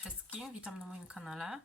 wszystkim, witam na moim kanale.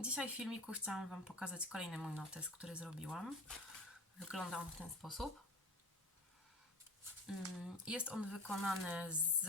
Dzisiaj w filmiku chciałam Wam pokazać kolejny mój notes, który zrobiłam. Wygląda on w ten sposób. Mm, Jest on wykonany z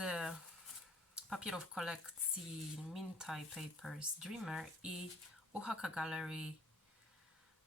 papierów kolekcji Mintai Papers Dreamer i Uhaka Gallery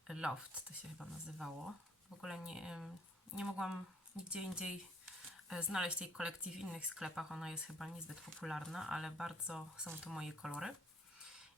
Loft, to się chyba nazywało. W ogóle nie, nie mogłam nigdzie indziej znaleźć tej kolekcji w innych sklepach. Ona jest chyba niezbyt popularna, ale bardzo są to moje kolory.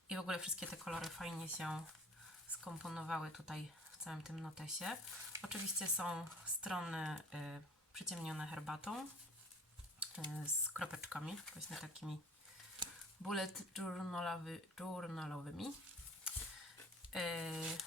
I w ogóle wszystkie te kolory fajnie się skomponowały tutaj w całym tym notesie. Oczywiście są strony y, przyciemnione herbatą y, z kropeczkami, właśnie takimi bullet journalowy, journalowymi. Y,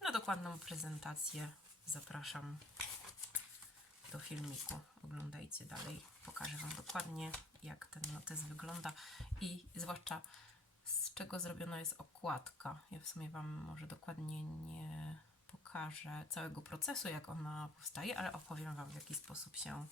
na dokładną prezentację zapraszam do filmiku. Oglądajcie dalej. Pokażę Wam dokładnie, jak ten notes wygląda i zwłaszcza z czego zrobiona jest okładka. Ja w sumie Wam może dokładnie nie pokażę całego procesu, jak ona powstaje, ale opowiem Wam, w jaki sposób się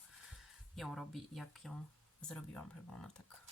ją robi jak ją zrobiłam, żeby ona tak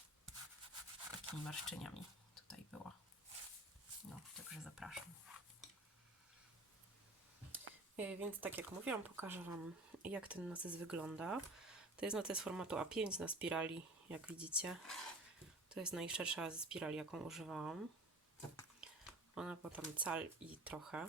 takimi marszczeniami tutaj była. No, także zapraszam. E, Więc tak jak mówiłam, pokażę Wam jak ten notes wygląda. To jest notes formatu A5 na spirali, jak widzicie. To jest najszersza ze spirali, jaką używałam. Ona potem cal i trochę.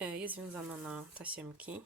E, Jest związana na tasiemki.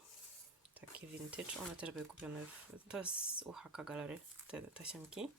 Takie vintage. One też były kupione w... To jest UHK Galery, te tasiemki.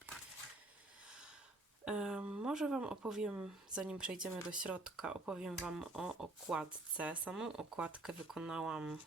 Może Wam opowiem, zanim przejdziemy do środka, opowiem Wam o okładce. Samą okładkę wykonałam.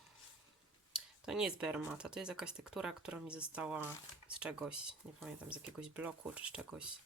To nie jest bermata, to jest jakaś tektura, która mi została z czegoś, nie pamiętam, z jakiegoś bloku czy z czegoś.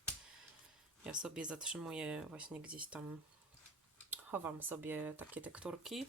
Ja sobie zatrzymuję właśnie gdzieś tam, chowam sobie takie tekturki,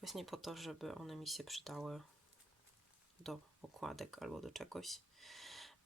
właśnie po to, żeby one mi się przydały do okładek albo do czegoś.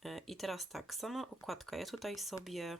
E, I teraz tak, sama okładka. Ja tutaj sobie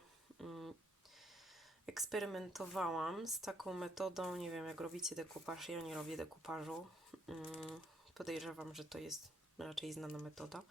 eksperymentowałam z taką metodą, nie wiem jak robicie dekupaż, ja nie robię dekupażu. Mm, Podejrzewam, że to jest raczej znana metoda.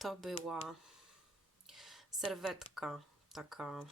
To była serwetka taka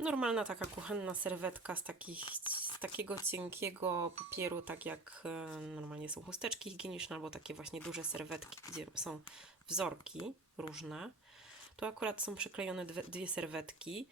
normalna taka kuchenna serwetka z, takich, z takiego cienkiego papieru, tak jak normalnie są chusteczki higieniczne albo takie właśnie duże serwetki, gdzie są wzorki różne. Tu akurat są przyklejone dwie, dwie serwetki.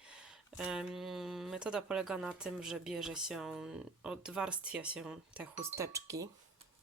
Metoda polega na tym, że bierze się, odwarstwia się te chusteczki.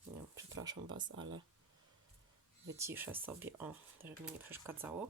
Nie, przepraszam Was, ale wyciszę sobie, o, żeby mi nie przeszkadzało.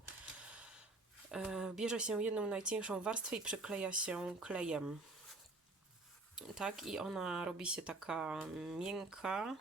E, Bierze się jedną najcieńszą warstwę i przykleja się klejem. Tak, i ona robi się taka miękka,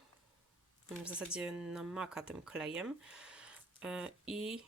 w zasadzie namaka tym klejem E, i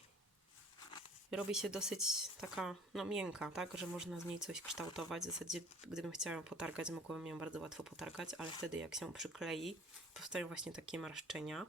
robi się dosyć taka no, miękka, tak, że można z niej coś kształtować. W zasadzie, gdybym chciała ją potargać, mogłabym ją bardzo łatwo potargać, ale wtedy jak się przyklei, powstają właśnie takie marszczenia.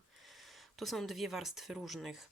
Tu są dwie warstwy różnych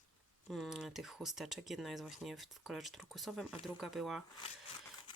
tych chusteczek. Jedna jest właśnie w, kolorze turkusowym, a druga była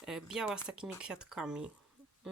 e, biała z takimi kwiatkami.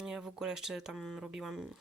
Ja w ogóle jeszcze tam robiłam.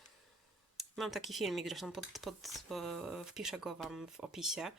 Mam taki filmik, zresztą pod, pod, po, wpiszę go Wam w opisie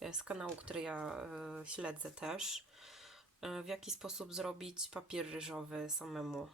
e, z kanału, który ja e, śledzę też. E, w jaki sposób zrobić papier ryżowy samemu.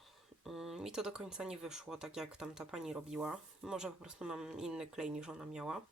Mm, Mi to do końca nie wyszło, tak jak tamta pani robiła. Może po prostu mam inny klej niż ona miała,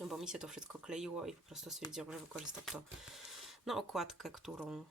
bo mi się to wszystko kleiło i po prostu stwierdziłam, że wykorzystam to na okładkę, którą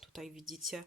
tutaj widzicie.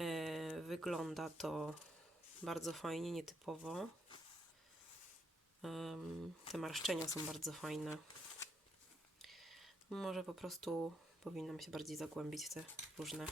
E, Wygląda to bardzo fajnie, nietypowo. Em, Te marszczenia są bardzo fajne. Może po prostu powinnam się bardziej zagłębić w te różne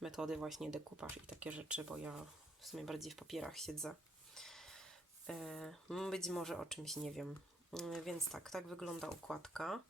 metody, właśnie dekupaż i takie rzeczy, bo ja w sumie bardziej w papierach siedzę. E, Być może o czymś nie wiem. E, Więc tak, tak wygląda układka.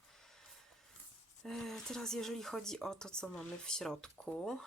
E, Teraz jeżeli chodzi o to, co mamy w środku,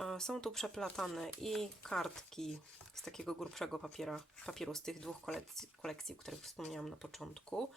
e, są tu przeplatane i kartki z takiego grubszego papiera, papieru z tych dwóch kolekcji, kolekcji o których wspomniałam na początku,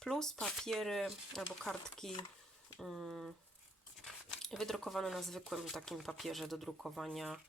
plus papiery albo kartki mm, wydrukowane na zwykłym takim papierze do drukowania,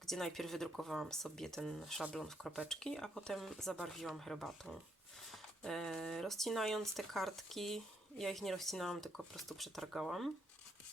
gdzie najpierw wydrukowałam sobie ten szablon w kropeczki, a potem zabarwiłam herbatą. E, Rozcinając te kartki, Ja ich nie rozcinałam, tylko po prostu przetargałam.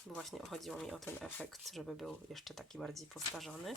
Bo właśnie chodziło mi o ten efekt, żeby był jeszcze taki bardziej postarzony.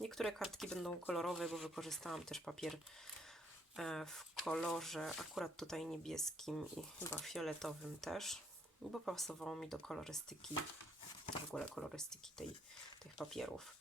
Niektóre kartki będą kolorowe, bo wykorzystałam też papier e, w kolorze akurat tutaj niebieskim i chyba fioletowym też, bo pasowało mi do kolorystyki, w ogóle kolorystyki tej, tych papierów.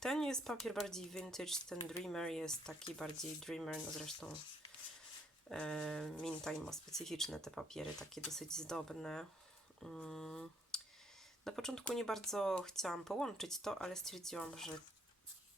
Ten jest papier bardziej vintage, ten Dreamer jest taki bardziej Dreamer, no zresztą e, Mintaj ma specyficzne te papiery, takie dosyć zdobne. Mm, Na początku nie bardzo chciałam połączyć to, ale stwierdziłam, że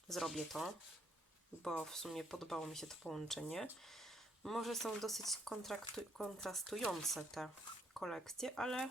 zrobię to, bo w sumie podobało mi się to połączenie. Może są dosyć kontrastujące te kolekcje, ale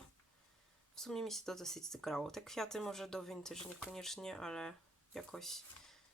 w sumie mi się to dosyć zgrało. Te kwiaty może do vintage niekoniecznie, ale jakoś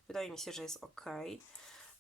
wydaje mi się, że jest ok.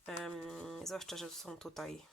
Em, zwłaszcza, że są tutaj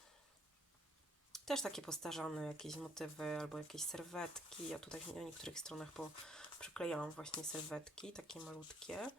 też takie postarzane jakieś motywy albo jakieś serwetki. Ja tutaj na niektórych stronach po, przyklejałam właśnie serwetki, takie malutkie.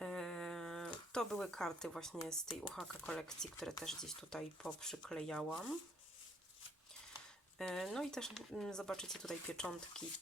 E, To były karty właśnie z tej UHK kolekcji, które też gdzieś tutaj poprzyklejałam. E, No i też mm, zobaczycie tutaj pieczątki,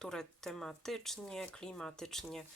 które tematycznie, klimatycznie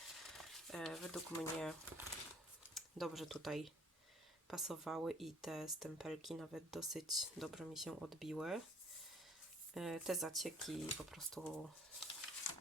e, według mnie dobrze tutaj pasowały i te stempelki nawet dosyć dobrze mi się odbiły. E, Te zacieki po prostu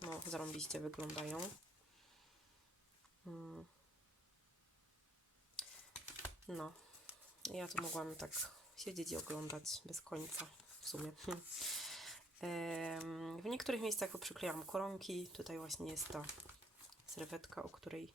no, zarąbiście wyglądają. Mm. No, ja tu mogłam tak siedzieć i oglądać bez końca w sumie. W niektórych miejscach przyklejałam koronki. Tutaj właśnie jest ta serwetka, o której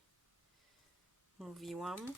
mówiłam.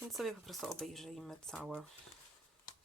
Więc sobie po prostu obejrzyjmy całe,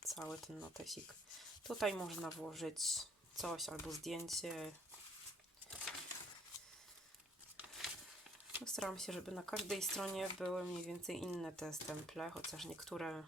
cały ten notesik. Tutaj można włożyć coś albo zdjęcie. No, Staram się, żeby na każdej stronie były mniej więcej inne te stemple, chociaż niektóre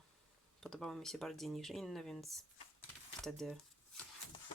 podobały mi się bardziej niż inne, więc wtedy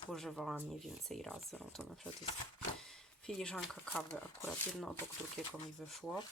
używałam je więcej razy. No to na przykład jest filiżanka kawy, akurat jedno obok drugiego mi wyszło.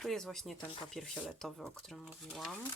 Tu jest właśnie ten papier fioletowy, o którym mówiłam.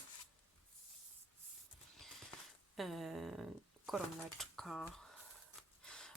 E, koroneczka.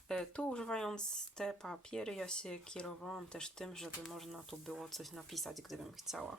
E, Tu używając te papiery, ja się kierowałam też tym, żeby można tu było coś napisać, gdybym chciała.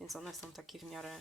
Więc one są takie w miarę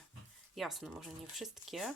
jasne, może nie wszystkie,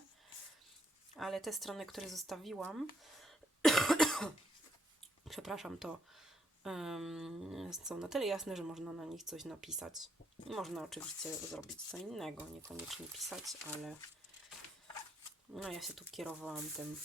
ale te strony, które zostawiłam, przepraszam, to em, są na tyle jasne, że można na nich coś napisać. Można oczywiście zrobić co innego, niekoniecznie pisać, ale no ja się tu kierowałam tym.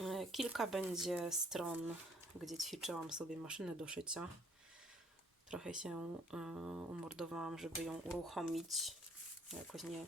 E, Kilka będzie stron, gdzie ćwiczyłam sobie maszynę do szycia. Trochę się e, umordowałam, żeby ją uruchomić. Jakoś nie.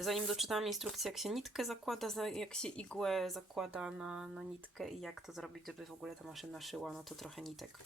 Zanim doczytałam instrukcję, jak się nitkę zakłada, za- jak się igłę zakłada na, na nitkę i jak to zrobić, żeby w ogóle ta maszyna szyła, no to trochę nitek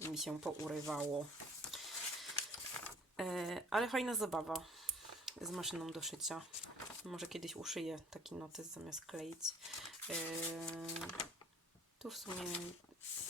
mi się pourywało. E, ale fajna zabawa z maszyną do szycia. Może kiedyś uszyję taki notes zamiast kleić. E, tu w sumie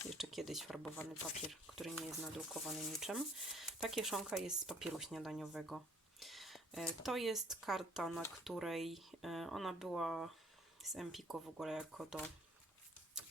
jeszcze kiedyś farbowany papier, który nie jest nadrukowany niczym. Ta kieszonka jest z papieru śniadaniowego. E, To jest karta, na której e, ona była z Empico w ogóle jako do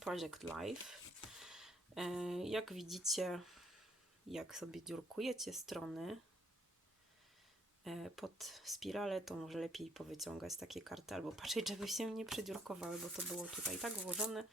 Project Life. E, Jak widzicie, jak sobie dziurkujecie strony pod spiralę, to może lepiej powyciągać takie karty albo patrzeć, żeby się nie przedziurkowały, bo to było tutaj tak włożone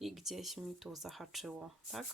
i gdzieś mi tu zahaczyło, tak?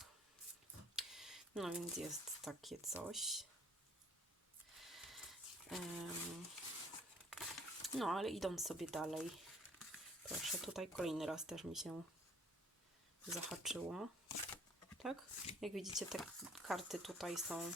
No więc jest takie coś. No, ale idąc sobie dalej, proszę, tutaj kolejny raz też mi się zahaczyło. Tak? Jak widzicie, te karty tutaj są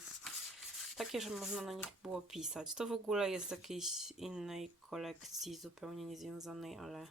takie, że można na nich było pisać. To w ogóle jest z jakiejś innej kolekcji, zupełnie niezwiązanej, ale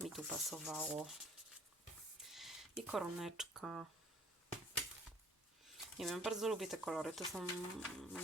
mi tu pasowało. I koroneczka. Nie wiem, bardzo lubię te kolory. To są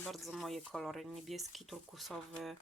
bardzo moje kolory. Niebieski, turkusowy,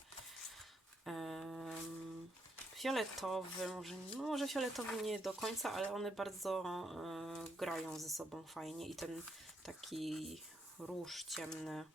em, fioletowy. Może, no może fioletowy nie do końca, ale one bardzo e, grają ze sobą fajnie. I ten taki róż ciemny.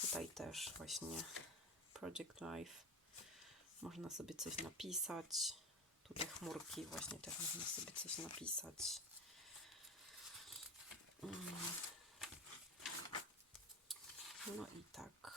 Tutaj też właśnie Project Life. Można sobie coś napisać. Tutaj chmurki, właśnie też można sobie coś napisać. No i tak.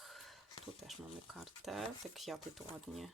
Tu też mamy kartę. Te kwiaty tu ładnie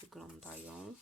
wyglądają.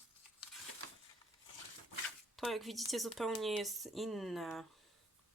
To jak widzicie zupełnie jest inne,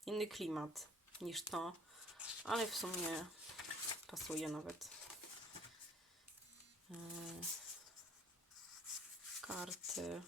inny klimat niż to, ale w sumie pasuje nawet. Yy, Karty.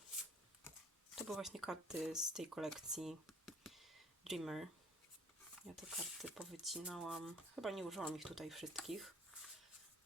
To były właśnie karty z tej kolekcji Dreamer. Ja te karty powycinałam. Chyba nie użyłam ich tutaj wszystkich,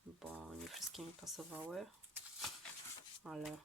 bo nie wszystkie mi pasowały, ale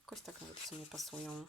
jakoś tak nawet w sumie pasują.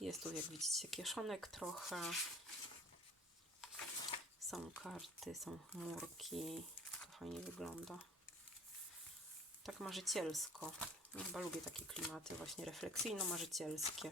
Jest tu, jak widzicie, kieszonek trochę. Są karty, są chmurki. To fajnie wygląda. Tak marzycielsko. Chyba lubię takie klimaty, właśnie refleksyjno-marzycielskie.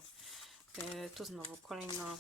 Yy, tu znowu kolejna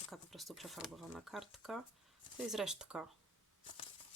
taka po prostu przefarbowana kartka. To jest resztka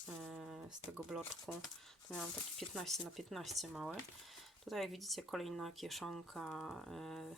yy, z tego bloczku. Miałam taki 15 na 15 małe. Tutaj jak widzicie kolejna kieszonka yy,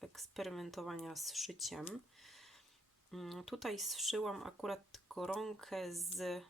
eksperymentowania z szyciem. Mm, Tutaj zszyłam akurat koronkę z e,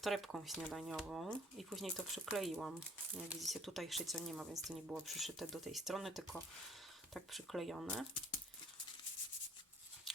torebką śniadaniową i później to przykleiłam. Jak widzicie tutaj szycia nie ma, więc to nie było przyszyte do tej strony, tylko tak przyklejone.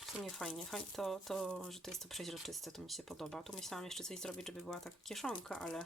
W sumie fajnie, fajnie to, to, że to jest to przeźroczyste, to mi się podoba. Tu myślałam jeszcze coś zrobić, żeby była taka kieszonka, ale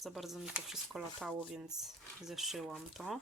za bardzo mi to wszystko latało, więc zeszyłam to.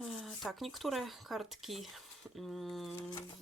E, Tak, niektóre kartki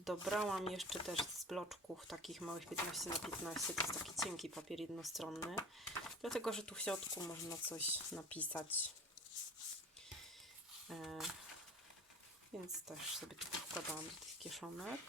dobrałam jeszcze też z bloczków takich małych 15 na 15 To jest taki cienki papier jednostronny, dlatego że tu w środku można coś napisać. E, więc też sobie tu wkładałam do tych kieszonek.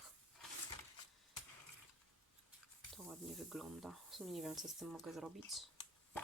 To ładnie wygląda. W sumie nie wiem, co z tym mogę zrobić.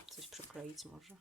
Coś przykleić może.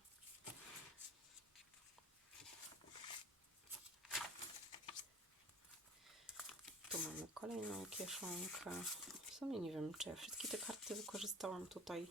Tu mamy kolejną kieszonkę. W sumie nie wiem, czy ja wszystkie te karty wykorzystałam tutaj.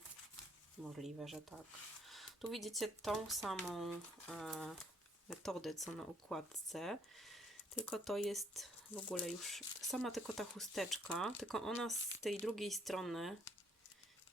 Możliwe, że tak. Tu widzicie tą samą e, metodę, co na układce. Tylko to jest w ogóle już sama tylko ta chusteczka, tylko ona z tej drugiej strony.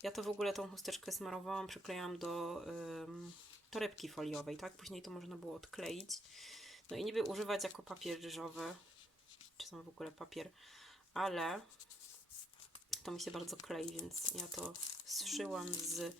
Ja to w ogóle tą chusteczkę smarowałam, przyklejałam do ym, torebki foliowej, tak? Później to można było odkleić. No i niby używać jako papier ryżowy, czy tam w ogóle papier, ale to mi się bardzo klei, więc ja to zszyłam z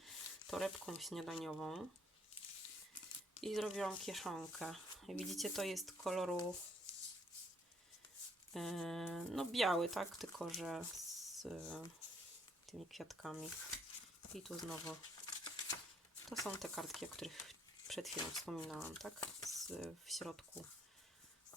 torebką śniadaniową i zrobiłam kieszonkę. Widzicie, to jest koloru yy, no biały, tak? Tylko, że z tymi kwiatkami. I tu znowu to są te kartki, o których przed chwilą wspominałam, tak? Z, w środku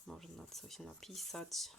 można coś napisać.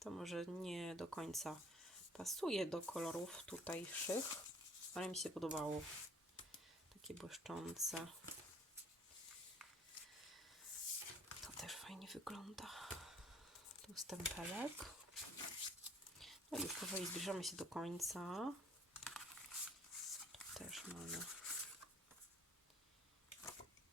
To może nie do końca pasuje do kolorów tutejszych, ale mi się podobało. Takie błyszczące. To też fajnie wygląda. Tu stempelek. No już powoli zbliżamy się do końca. Tu też mamy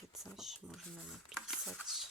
takie coś można napisać.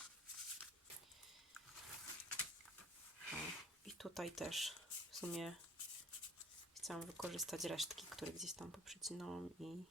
O, I tutaj też w sumie chciałam wykorzystać resztki, które gdzieś tam poprzycinałam i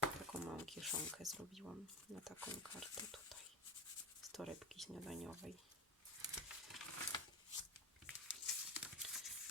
taką małą kieszonkę zrobiłam na taką kartę tutaj z torebki śniadaniowej.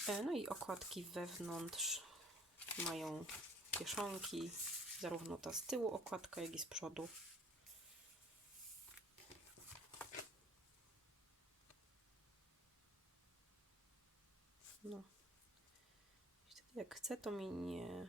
E, No i okładki wewnątrz mają kieszonki, zarówno ta z tyłu okładka, jak i z przodu. No. I wtedy jak chcę, to mi nie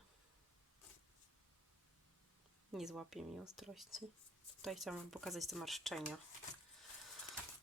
nie złapie mi ostrości. Tutaj chciałam pokazać te marszczenia.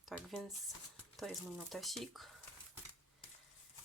Tak więc to jest mój notesik.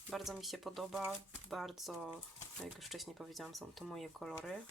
Bardzo mi się podoba. Bardzo, jak już wcześniej powiedziałam, są to moje kolory.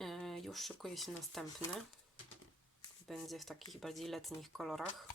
E, Już szykuje się następny. Będzie w takich bardziej letnich kolorach.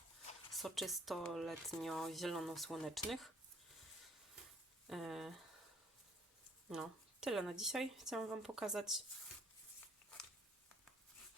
Soczysto, letnio, zielono-słonecznych. E, no, tyle na dzisiaj chciałam Wam pokazać.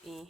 I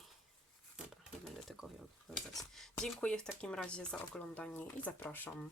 dobra, nie będę tego wiązać. Dziękuję w takim razie za oglądanie i zapraszam.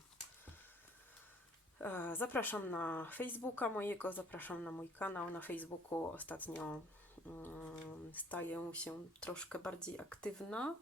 E, Zapraszam na Facebooka mojego, zapraszam na mój kanał na Facebooku. Ostatnio mm, staję się troszkę bardziej aktywna.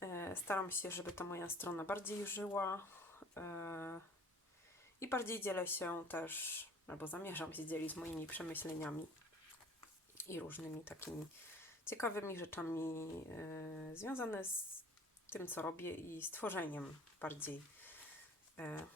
E, Staram się, żeby ta moja strona bardziej żyła e, i bardziej dzielę się też, albo zamierzam się dzielić moimi przemyśleniami i różnymi takimi ciekawymi rzeczami e, związane z tym, co robię i z tworzeniem bardziej e,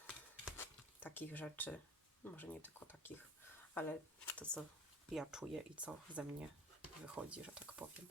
takich rzeczy. Może nie tylko takich, ale to, co ja czuję i co ze mnie wychodzi, że tak powiem.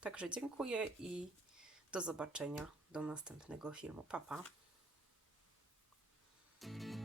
Także dziękuję i do zobaczenia do następnego filmu. Papa. Pa.